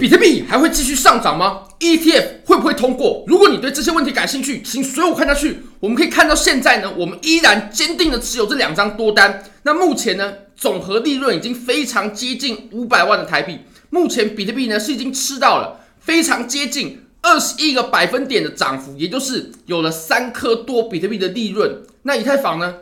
比特币还会继续上涨吗？ETF 会不会通过？如果你对这些问题感兴趣，请随我看下去。我们可以看到，现在呢，我们依然坚定的持有这两张多单。那目前呢，总和利润已经非常接近五百万的台币。目前比特币呢是已经吃到了非常接近二十一个百分点的涨幅，也就是有了三颗多比特币的利润。那以太坊呢，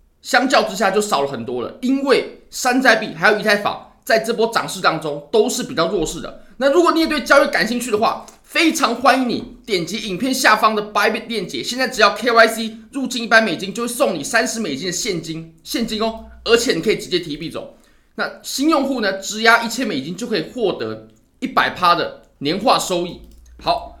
相较之下就少了很多了，因为山寨币还有以太坊。在这波涨势当中都是比较弱势的。那如果你也对交易感兴趣的话，非常欢迎你点击影片下方的 Bybit 链接。现在只要 KYC 入金一百美金，就会送你三十美金的现金，现金哦，而且你可以直接提币走。那新用户呢，质押一千美金就可以获得一百趴的年化收益。好，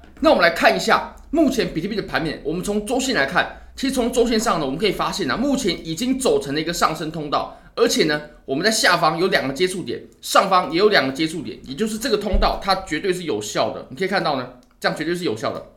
那我们来看一下目前比特币的盘面。我们从周线来看，其实从周线上呢，我们可以发现呢，目前已经走成了一个上升通道。而且呢，我们在下方有两个接触点，上方也有两个接触点，也就是这个通道它绝对是有效的。你可以看到呢，这样绝对是有效的。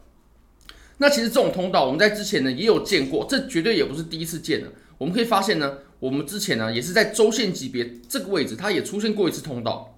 那其实这种通道我们在之前呢也有见过，这绝对也不是第一次见了。我们可以发现呢，我们之前呢也是在周线级别这个位置，它也出现过一次通道。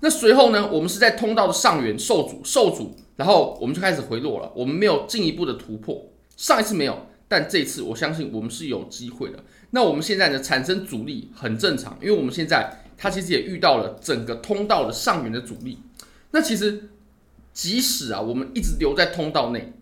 那随后呢，我们是在通道的上缘受阻受阻，然后我们就开始回落了，我们没有进一步的突破。上一次没有，但这次我相信我们是有机会的。那我们现在呢，产生阻力很正常，因为我们现在它其实也遇到了整个通道的上缘的阻力。那其实即使啊，我们一直留在通道内，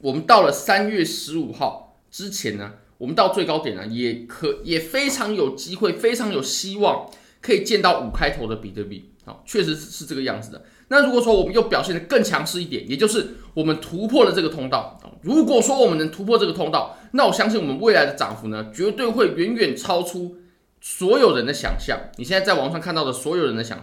我们到了三月十五号之前呢，我们到最高点呢，也可也非常有机会，非常有希望可以见到五开头的比特币。好，确实是是这个样子的。那如果说我们又表现得更强势一点，也就是我们突破了这个通道。如果说我们能突破这个通道，那我相信我们未来的涨幅呢，绝对会远远超出所有人的想象。你现在在网上看到的所有人的想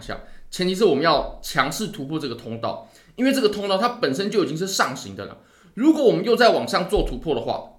象，前提是我们要强势突破这个通道，因为这个通道它本身就已经是上行的了。如果我们又在往上做突破的话，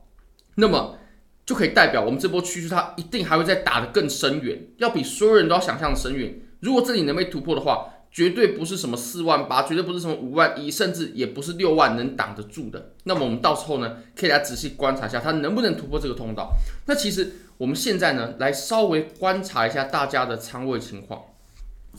那么就可以代表我们这波趋势它一定还会再打得更深远，要比所有人都要想象的深远。如果这里能被突破的话，绝对不是什么四万八，绝对不是什么五万一，甚至也不是六万能挡得住的。那么我们到时候呢，可以来仔细观察一下它能不能突破这个通道。那其实我们现在呢，来稍微观察一下大家的仓位情况，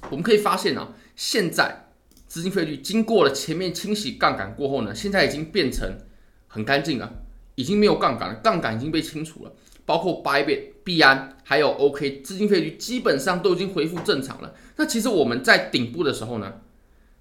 我们可以发现啊，现在资金费率经过了前面清洗杠杆过后呢，现在已经变成很干净了，已经没有杠杆了，杠杆已经被清除了。包括白本、币安还有 OK 资金费率基本上都已经恢复正常了。那其实我们在顶部的时候呢，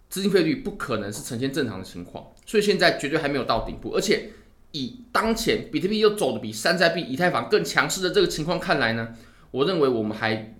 资金费率不可能是呈现正常的情况，所以现在绝对还没有到顶部。而且以当前比特币又走的比山寨币、以太坊更强势的这个情况看来呢，我认为我们还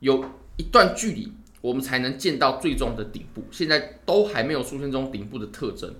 有一段距离，我们才能见到最终的顶部。现在都还没有出现这种顶部的特征。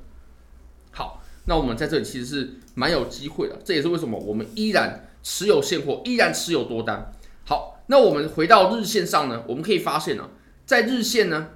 好，那我们在这里其实是蛮有机会的，这也是为什么我们依然。持有现货，依然持有多单。好，那我们回到日线上呢，我们可以发现呢、啊，在日线呢，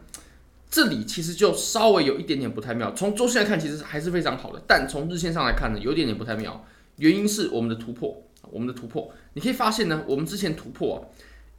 这里其实就稍微有一点点不太妙。从周线来看，其实还是非常好的，但从日线上来看呢，有一点点不太妙。原因是我们的突破，我们的突破，你可以发现呢，我们之前突破、啊、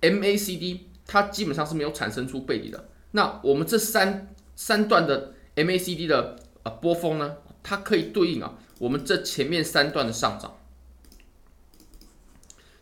MACD，它基本上是没有产生出背离的。那我们这三三段的 MACD 的呃波峰呢，它可以对应啊，我们这前面三段的上涨。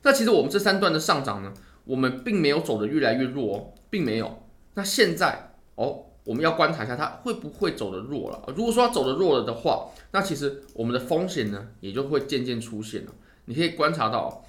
那其实我们这三段的上涨呢，我们并没有走得越来越弱哦，并没有。那现在哦，我们要观察一下它会不会走得弱了。如果说它走得弱了的话，那其实我们的风险呢也就会渐渐出现了。你可以观察到，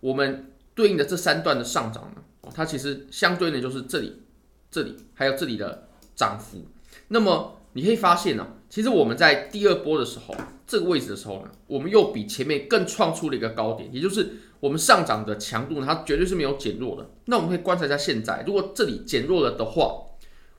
我们对应的这三段的上涨呢，它其实相对的就是这里、这里还有这里的涨幅。那么你可以发现呢，其实我们在第二波的时候，这个位置的时候呢，我们又比前面更创出了一个高点，也就是。我们上涨的强度呢，它绝对是没有减弱的。那我们可以观察一下现在，如果这里减弱了的话，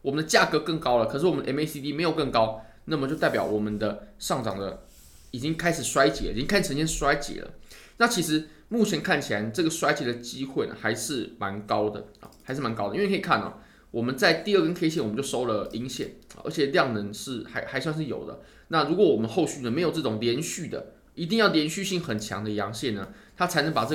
我们的价格更高了，可是我们 MACD 没有更高，那么就代表我们的上涨的已经开始衰竭，已经开始呈现衰竭了。那其实目前看起来，这个衰竭的机会呢，还是蛮高的啊，还是蛮高的。因为可以看哦，我们在第二根 K 线我们就收了阴线，而且量能是还还算是有的。那如果我们后续呢没有这种连续的，一定要连续性很强的阳线呢，它才能把这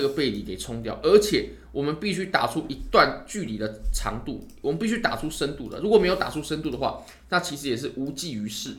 个背离给冲掉，而且我们必须打出一段距离的长度，我们必须打出深度的。如果没有打出深度的话，那其实也是无济于事。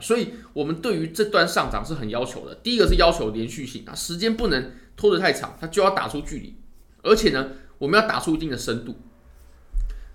所以，我们对于这段上涨是很要求的。第一个是要求连续性啊，时间不能拖得太长，它就要打出距离，而且呢，我们要打出一定的深度。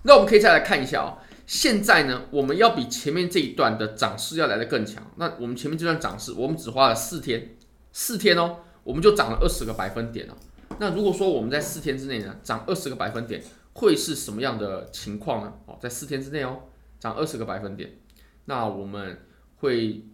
那我们可以再来看一下啊、哦，现在呢，我们要比前面这一段的涨势要来得更强。那我们前面这段涨势，我们只花了四天，四天哦，我们就涨了二十个百分点了。那如果说我们在四天之内呢，涨二十个百分点，会是什么样的情况呢？哦，在四天之内哦，涨二十个百分点，那我们会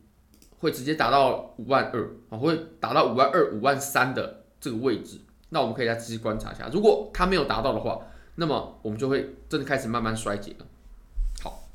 会直接达到五万二啊，会达到五万二、五万三的这个位置。那我们可以再仔细观察一下，如果它没有达到的话，那么我们就会真的开始慢慢衰竭了。好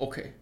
，OK。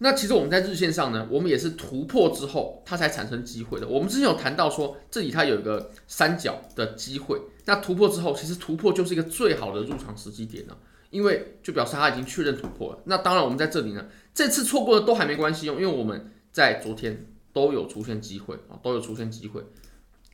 那其实我们在日线上呢，我们也是突破之后，它才产生机会的。我们之前有谈到说，这里它有一个三角的机会。那突破之后，其实突破就是一个最好的入场时机点了，因为就表示它已经确认突破了。那当然，我们在这里呢，这次错过的都还没关系哦，因为我们在昨天都有出现机会啊，都有出现机会。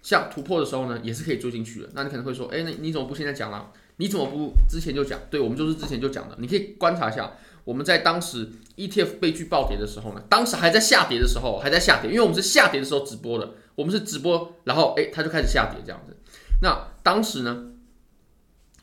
像突破的时候呢，也是可以追进去的。那你可能会说，哎，那你怎么不现在讲了？你怎么不之前就讲？对，我们就是之前就讲的。你可以观察一下。我们在当时 ETF 被拒暴跌的时候呢，当时还在下跌的时候，还在下跌，因为我们是下跌的时候直播的，我们是直播，然后诶，它就开始下跌这样子。那当时呢，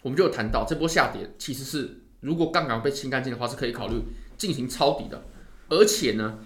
我们就有谈到这波下跌其实是如果杠杆被清干净的话，是可以考虑进行抄底的。而且呢，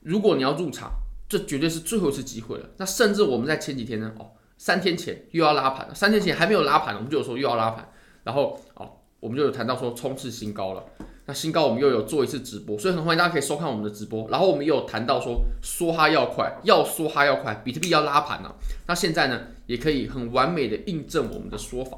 如果你要入场，这绝对是最后一次机会了。那甚至我们在前几天呢，哦，三天前又要拉盘了，三天前还没有拉盘，我们就有说又要拉盘，然后哦，我们就有谈到说冲刺新高了。那新高我们又有做一次直播，所以很欢迎大家可以收看我们的直播。然后我们也有谈到说，梭哈要快，要梭哈要快，比特币要拉盘了。那现在呢，也可以很完美的印证我们的说法。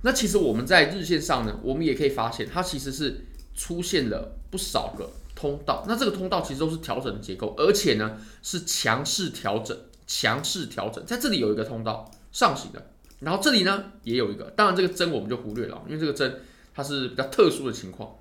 那其实我们在日线上呢，我们也可以发现，它其实是出现了不少个通道。那这个通道其实都是调整的结构，而且呢是强势调整，强势调整。在这里有一个通道上行的，然后这里呢也有一个。当然这个针我们就忽略了，因为这个针它是比较特殊的情况。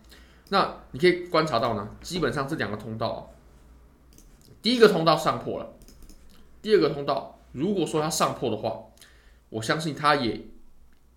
那你可以观察到呢，基本上这两个通道啊，第一个通道上破了，第二个通道如果说它上破的话，我相信它也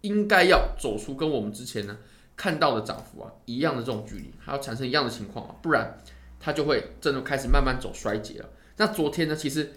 应该要走出跟我们之前呢看到的涨幅啊一样的这种距离，还要产生一样的情况啊，不然它就会真的开始慢慢走衰竭了。那昨天呢，其实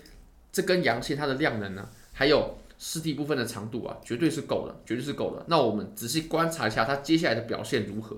这根阳线它的量能呢，还有实体部分的长度啊，绝对是够的，绝对是够的。那我们仔细观察一下它接下来的表现如何。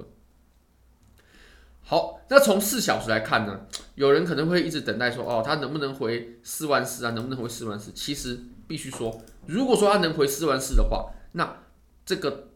好，那从四小时来看呢，有人可能会一直等待说，哦，它能不能回四万四啊？能不能回四万四？其实必须说，如果说它能回四万四的话，那这个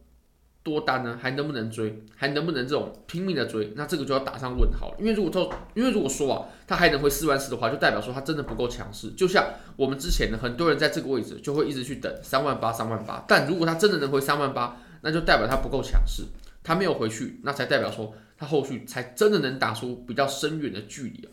多单呢，还能不能追？还能不能这种拼命的追？那这个就要打上问号了。因为如果说，因为如果说啊，它还能回四万四的话，就代表说它真的不够强势。就像我们之前呢，很多人在这个位置就会一直去等三万八、三万八，但如果它真的能回三万八，那就代表它不够强势。它没有回去，那才代表说它后续才真的能打出比较深远的距离啊。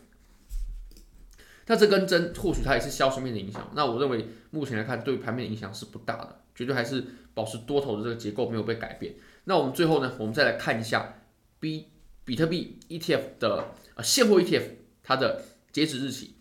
那这根针或许它也是消息面的影响，那我认为目前来看对盘面的影响是不大的，绝对还是保持多头的这个结构没有被改变。那我们最后呢，我们再来看一下 B 比特币 ETF 的呃现货 ETF 它的截止日期，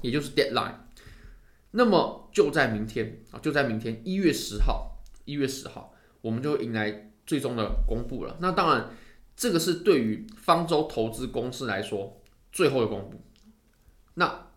也就是 deadline。那么就在明天啊，就在明天一月十号，一月十号我们就迎来。最终的公布了，那当然，这个是对于方舟投资公司来说最后的公布。那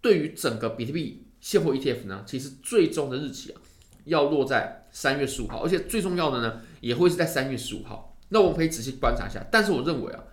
对于整个比特币现货 ETF 呢，其实最终的日期啊，要落在三月十五号，而且最重要的呢，也会是在三月十五号。那我们可以仔细观察一下，但是我认为啊，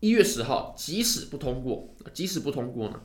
一月十号即使不通过，即使不通过呢，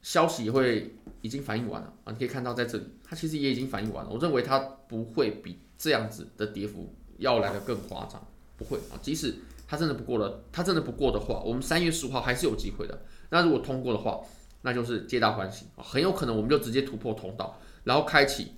消息也会已经反映完了啊。你可以看到在这里，它其实也已经反映完了。我认为它不会比这样子的跌幅。要来的更夸张，不会啊！即使他真的不过了，他真的不过的话，我们三月十五号还是有机会的。那如果通过的话，那就是皆大欢喜啊！很有可能我们就直接突破通道，然后开启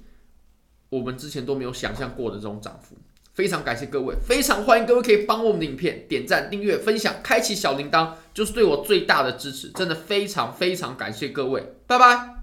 我们之前都没有想象过的这种涨幅。非常感谢各位，非常欢迎各位可以帮我们的影片点赞、订阅、分享、开启小铃铛，就是对我最大的支持。真的非常非常感谢各位，拜拜。